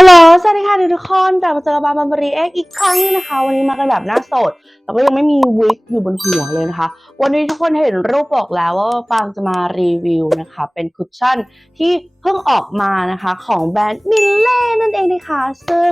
ฮัลโหล สวัสดีค่ะทุกคนกลับมาเจอกับบาร์บารีเอ็กอีกครั้งนึงนะคะ วันนี้มากันแบบหน้าสด แล้วก็ยังไม่มีวิกอยู่บนหัวเลยนะคะ วันนี้ทุกคนเห็นรูปบอกแล้วว่าปางจะมารีวิวนะคะ เป็นคุชชั่นที่เพิ่งออกมานะคะของแบรนด์มิลเล่นั่นเองนะคะ ซึ่ง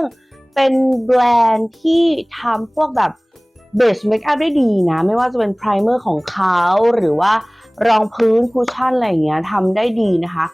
เป็นแบรนด์ที่ทำพวกแบบเบสเมคอัพได้ดีนะ ไม่ว่าจะเป็นไพรเมอร์ของเขาหรือว่ารองพื้นคุชชั่นอะไรอย่างเงี้ยทำได้ดีนะคะ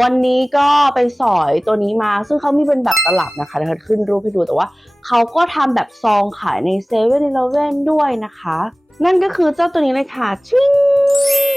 วันนี้ก็ไปสอยตัวนี้มา ซึ่งเขามีเป็นแบบตลับนะคะเดี๋ยวขึ้นรูปให้ดูแต่ว่าเขาก็ทำแบบซองขายในเซเว่นเลเว่นด้วยนะคะ นั่นก็คือเจ้าตัวนี้เลยค่ะ ชิง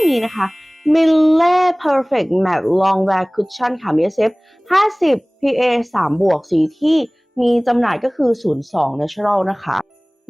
นี่นะคะ m i l l e Perfect Matte Long Wear Cushion ค่ะมี SPF 50 PA 3 บวกสีที่มีจำหน่ายก็คือ 02 Natural นะคะ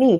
นี่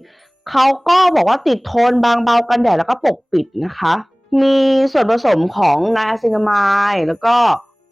เขาก็บอกว่าติดทนบางเบากันแดดแล้วก็ปกปิดนะคะ มีส่วนผสมของไนอาซินามายแล้วก็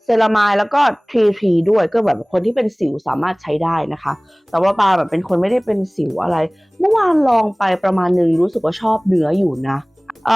เซรามายแล้วก็ทรีทรีด้วยก็แบบคนที่เป็นสิวสามารถใช้ได้นะคะ แต่ว่าปาแบบเป็นคนไม่ได้เป็นสิวอะไร เมื่อวานลองไปประมาณหนึ่งรู้สึกว่าชอบเนื้ออยู่นะเ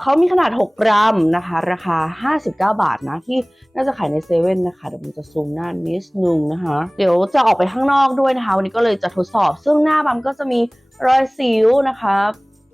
เขามีขนาด 6 กรัมนะคะ ราคา 59 บาทนะ ที่น่าจะขายในเซเว่นนะคะ เดี๋ยวผมจะซูมหน้านิดนึงนะคะ เดี๋ยวจะออกไปข้างนอกด้วยนะคะ วันนี้ก็เลยจะทดสอบ ซึ่งหน้าบัมก็จะมีรอยสิวนะคะ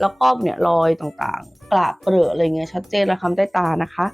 แล้วก็เนี่ยรอยต่างๆ กระเปรอะอะไรเงี้ยชัดเจนและคำใต้ตานะคะ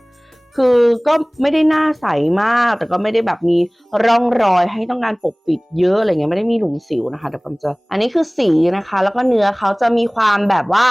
คือก็ไม่ได้หน้าใสมาก แต่ก็ไม่ได้แบบมีร่องรอยให้ต้องการปกปิดเยอะอะไรเงี้ยไม่ได้มีหลุมสิวนะคะเดี๋ยวผมจะอันนี้คือสีนะคะ แล้วก็เนื้อเขาจะมีความแบบว่า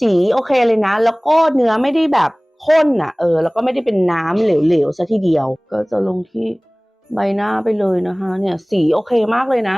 สีโอเคเลยนะ แล้วก็เนื้อไม่ได้แบบข้นอะเออ แล้วก็ไม่ได้เป็นน้ำเหลวๆซะทีเดียว ก็จะลงที่ใบหน้าไปเลยนะคะ เนี่ย สีโอเคมากเลยนะ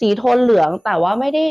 สีโทนเหลืองแต่ว่าไม่ได้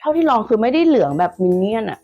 เท่าที่ลองคือไม่ได้เหลืองแบบมินเนี่ยนอะ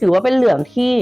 ถือว่าเป็นเหลืองที่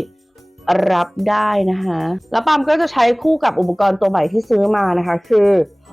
รับได้นะคะแล้วปามก็จะใช้คู่กับอุปกรณ์ตัวใหม่ที่ซื้อมานะคะ คือ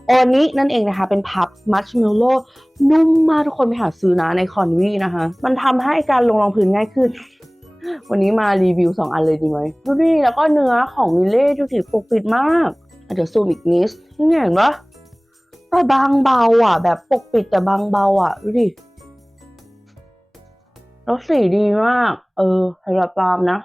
โอนินั่นเองนะคะ เป็นพับมัชเมลโล่นุ่มมากทุกคนไปหาซื้อนะในคอนวีนะคะ มันทำให้การลงรองพื้นง่ายขึ้น วันนี้มารีวิว 2 อันเลยดีไหมดูดิแล้วก็เนื้อของมิเล่ดูดิปกปิดมากอะเดี๋ยวซูมอีกนิดนี่เห็นปะแต่บางเบาอะ แบบปกปิดแต่บางเบาอะดูดิแล้วสีดีมาก เออสำหรับปามนะ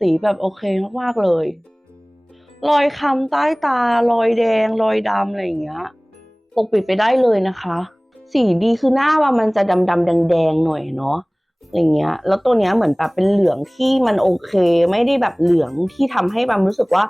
สีแบบโอเคมากๆเลย รอยคำใต้ตารอยแดง รอยดำอะไรอย่างเงี้ยปกปิดไปได้เลยนะคะ สีดีคือหน้าว่ามันจะดำดำแดงแดงหน่อยเนาะอะไรเงี้ย แล้วตัวเนี้ยเหมือนแบบเป็นเหลืองที่มันโอเค ไม่ได้แบบเหลืองที่ทำให้บามรู้สึกว่า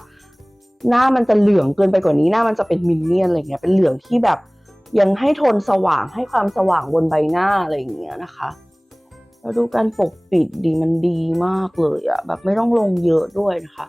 หน้ามันจะเหลืองเกินไปกว่านี้หน้ามันจะเป็นมินเนี่ยนอะไรเงี้ยเป็นเหลืองที่แบบยังให้โทนสว่างให้ความสว่างบนใบหน้าอะไรอย่างเงี้ยนะคะ แล้วดูการปกปิดดีมันดีมากเลยอะแบบไม่ต้องลงเยอะด้วยนะคะ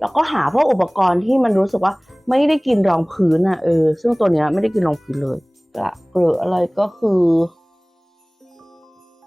แล้วก็หาพวกอุปกรณ์ที่มันรู้สึกว่าไม่ได้กินรองพื้นอะเออ ซึ่งตัวเนี้ยไม่ได้กินรองพื้นเลยกระเกลืออะไรก็คือ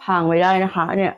พังไว้ได้นะคะ เนี่ย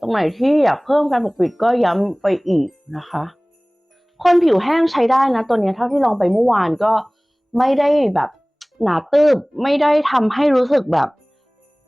ตรงไหนที่อยากเพิ่มการปกปิดก็ย้ำไปอีกนะคะ คนผิวแห้งใช้ได้นะ ตัวเนี้ยเท่าที่ลองไปเมื่อวานก็ไม่ได้แบบหนาตืบไม่ได้ทำให้รู้สึกแบบ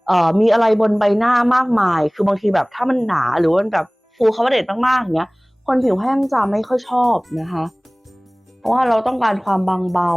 เอ่อมีอะไรบนใบหน้ามากมาย คือบางทีแบบถ้ามันหนาหรือว่ามันแบบฟูคาร์บเดตมากๆอย่างเงี้ย คนผิวแห้งจะไม่ค่อยชอบนะคะ เพราะว่าเราต้องการความบางเบา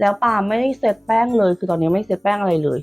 แล้วปาไม่ได้เซตแป้งเลย คือตอนนี้ไม่เซตแป้งอะไรเลย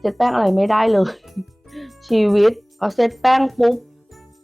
เซตแป้งอะไรไม่ได้เลย ชีวิตพอเซตแป้งปุ๊บ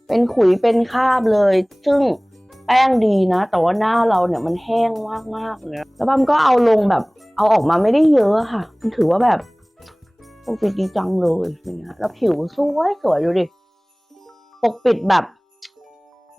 เป็นขุยเป็นคราบเลย ซึ่งแป้งดีนะ แต่ว่าหน้าเราเนี่ยมันแห้งมากๆเลยแล้วปามก็เอาลงแบบ เอาออกมาไม่ได้เยอะค่ะ มันถือว่าแบบ ปกปิดดีจังเลยอย่างเงี้ยแล้วผิวสวยสวยดูดิ ปกปิดแบบ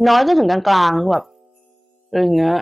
น้อยจนถึงกลางๆแบบอะไรอย่างเงี้ย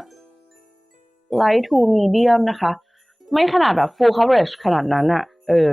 light to medium นะคะ ไม่ขนาดแบบ full coverage ขนาดนั้นอะเออ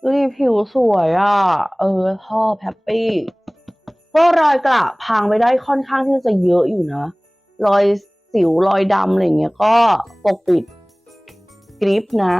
ดูดิผิวสวยอะเออชอบแฮปปี้เพรอยกระพังไปได้ค่อนข้างที่จะเยอะอยู่นะ รอยสิวรอยดำอะไรอย่างเงี้ยก็ปกปิดกริปนะ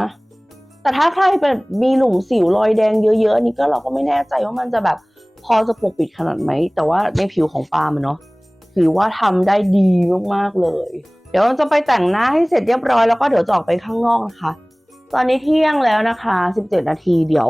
แต่ถ้าใครแบบมีหลุมสิวรอยแดงเยอะๆนี่ก็เราก็ไม่แน่ใจว่ามันจะแบบพอจะปกปิดขนาดไหม แต่ว่าในผิวของปาล์มเนาะถือว่าทำได้ดีมากๆเลย เดี๋ยวจะไปแต่งหน้าให้เสร็จเรียบร้อยแล้วก็เดี๋ยวจอกไปข้างนอกนะคะ ตอนนี้เที่ยงแล้วนะคะ 17 นาทีเดี๋ยว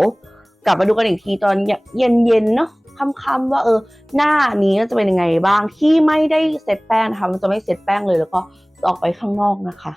กลับมาดูกันอีกทีตอนเย็นๆเนาะค่ำๆว่าเออหน้านี้จะเป็นยังไงบ้างที่ไม่ได้เซตแป้งนะคะมันจะไม่เซตแป้งเลยแล้วก็ออกไปข้างนอกนะคะ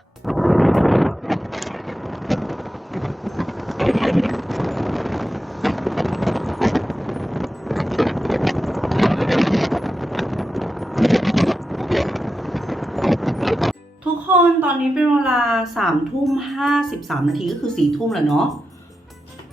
ทุก คนตอนนี้เป็นเวลาสามทุ่มห้าสิบสามนาทีก็คือสี่ทุ่มแล้วเนาะ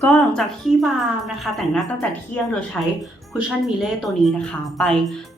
ก็หลังจากที่บาร์มนะคะ แต่งหน้าตั้งแต่เที่ยงโดยใช้คุชชั่นมิเล่ตัวนี้นะคะ ไป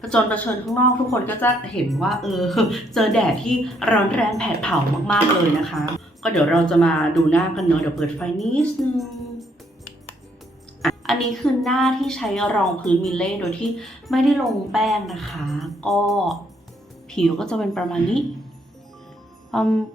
ผจญประเชิญข้างนอกทุกคนก็จะเห็นว่าเออเจอแดดที่ร้อนแรงแผดเผามากๆเลยนะคะ ก็เดี๋ยวเราจะมาดูหน้ากันเนาะเดี๋ยวเปิดไฟนิดนึงอะอันนี้คือหน้าที่ใช้รองพื้นมิเล่โดยที่ไม่ได้ลงแป้งนะคะ ก็ผิวก็จะเป็นประมาณนี้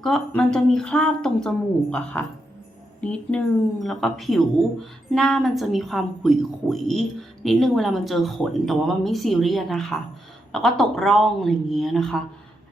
ก็มันจะมีคราบตรงจมูกอะค่ะ นิดนึงแล้วก็ผิวหน้ามันจะมีความขุยขุยๆนิดนึงเวลามันเจอขนแต่ว่ามันไม่ซีเรียสนะคะ แล้วก็ตกร่องอะไรเงี้ยนะคะ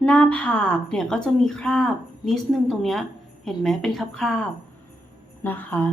หน้าผากเนี่ยก็จะมีคราบนิดนึงตรงเนี้ยเห็นไหมเป็นคราบคราบๆนะคะ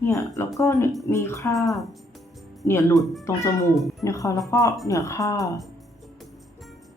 เนี่ยแล้วก็เนี่ยมีคราบเนี่ยหลุดตรงจมูกนะคะแล้วก็เนี่ยคราบ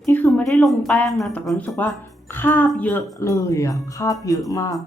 นี่คือไม่ได้ลงแป้งนะแต่รู้สึกว่า คาบเยอะเลยอะคาบเยอะมาก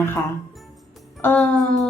นะคะ เอ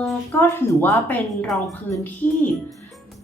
อก็ถือว่าเป็นรองพื้นที่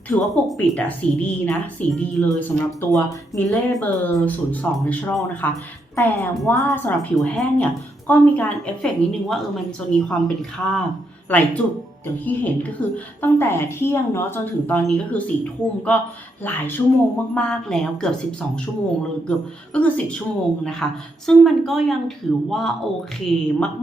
ถือว่าปกปิดอะสีดีนะ สีดีเลยสำหรับตัวมิเล่เบอร์ 02 Natural นะคะ แต่ว่าสำหรับผิวแห้งเนี่ย ก็มีการเอฟเฟกต์นิดนึงว่าเออมันจะมีความเป็นคราบหลายจุดอย่างที่เห็นก็คือตั้งแต่เที่ยงเนาะจนถึงตอนนี้ก็คือสี่ทุ่มก็หลายชั่วโมงมากๆแล้วเกือบ 12 ชั่วโมงเลยเกือบก็คือ 10 ชั่วโมงนะคะ ซึ่งมันก็ยังถือว่าโอเค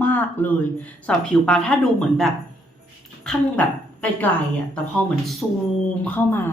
มากๆเลยสำหรับผิวปาถ้าดูเหมือนแบบข้างแบบไกลๆอะแต่พอเหมือนซูมเข้ามา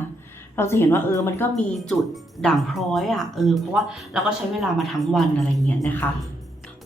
เราจะเห็นว่าเออมันก็มีจุดด่างพร้อยอะเออเพราะว่าเราก็ใช้เวลามาทั้งวันอะไรเงี้ยนะคะ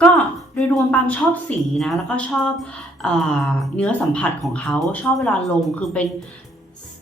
ก็โดยรวมปามชอบสีนะ แล้วก็ชอบเอเนื้อสัมผัสของเขาชอบเวลาลงคือเป็น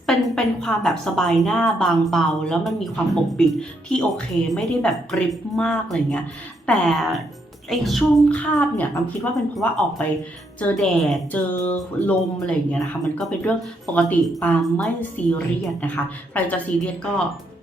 เป็นเป็นความแบบสบายหน้าบางเบา แล้วมันมีความปกปิดที่โอเคไม่ได้แบบกริบมากอะไรเงี้ยแต่ไอช่วงคาบเนี่ยปามคิดว่าเป็นเพราะว่าออกไปเจอแดดเจอลมอะไรเงี้ยนะคะมันก็เป็นเรื่องปกติปามไม่ซีเรียสนะคะใครจะซีเรียสก็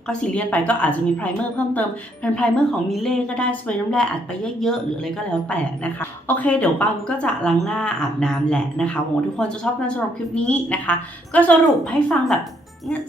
ก็ซีเรียสไปก็อาจจะมีไพรเมอร์เพิ่มเติมเป็นไพรเมอร์ของมิเล่ก็ได้สเปรย์น้ำแร่อัดไปเยอะๆหรืออะไรก็แล้วแต่นะคะโอเค เดี๋ยวปัมก็จะล้างหน้าอาบน้ำแหละนะคะหวังว่าทุกคนจะชอบการสรุปคลิปนี้นะคะ ก็สรุปให้ฟังแบบ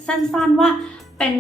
สั้นๆว่า เป็น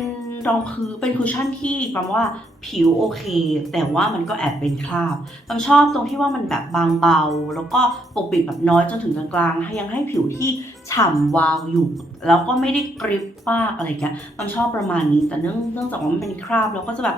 รองพื้นเป็นคุชชั่นที่ปัมว่าผิวโอเค แต่ว่ามันก็แอบเป็นคราบปัมชอบตรงที่ว่ามันแบบบางเบา แล้วก็ปกปิดแบบน้อยจนถึงกลางๆให้ยังให้ผิวที่ฉ่ำวาวอยู่ แล้วก็ไม่ได้กริบมากอะไรเงี้ยปัมชอบประมาณนี้ แต่เนื่องเนื่องจากว่ามันเป็นคราบแล้วก็จะแบบ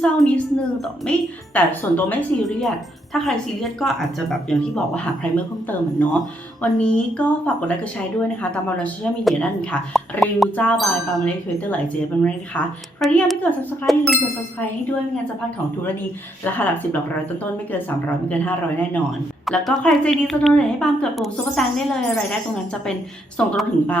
เศร้านิดนึงแต่ไม่แต่ส่วนตัวไม่ซีเรียส ถ้าใครซีเรียสก็อาจจะแบบอย่างที่บอกว่าหาไพรเมอร์เพิ่มเติมเหมือนเนาะ วันนี้ก็ฝากกดไลค์กดแชร์ด้วยนะคะ ตามบอลโซเชียลมีเดียนั่นค่ะ รีวิวเจ้าบายปาล์มเลทวิตเตอร์ไหลเจเป็นไรนะคะ ใครที่ยังไม่กด subscribe อย่าลืมกด subscribe ให้ด้วยไม่งั้นจะพลาดของทุรดี ราคาหลักสิบหลักร้อยต้นๆ ไม่เกิน 300 ไม่เกิน 500 แน่นอน แล้วก็ใครใจดีจะโดนให้ปาล์มเกิดปุ่มซุปเปอร์แตงได้เลยรายได้ตรงนั้นจะเป็นส่งตรงถึงปา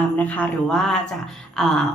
ล์มนะคะ หรือว่าจะอ่า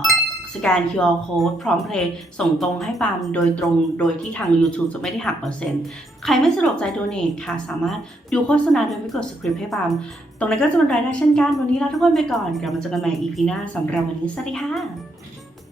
สแกน QR code พร้อมเพลย์ส่งตรงให้ปาล์มโดยตรงโดยที่ทาง YouTube จะไม่ได้หักเปอร์เซ็นต์ ใครไม่สะดวกใจโดเน a ค่ะ สามารถดูโฆษณาโดยไม่กดสคริปต์ให้ปาล์มตรงนั้นก็จะเป็นรายได้เช่นกัน วันนี้ลาทุกคนไปก่อนกลับมาเจอกันใหม่ EP หน้าสำหรับวันนี้สวัสดีค่ะ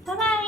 บ๊ายบาย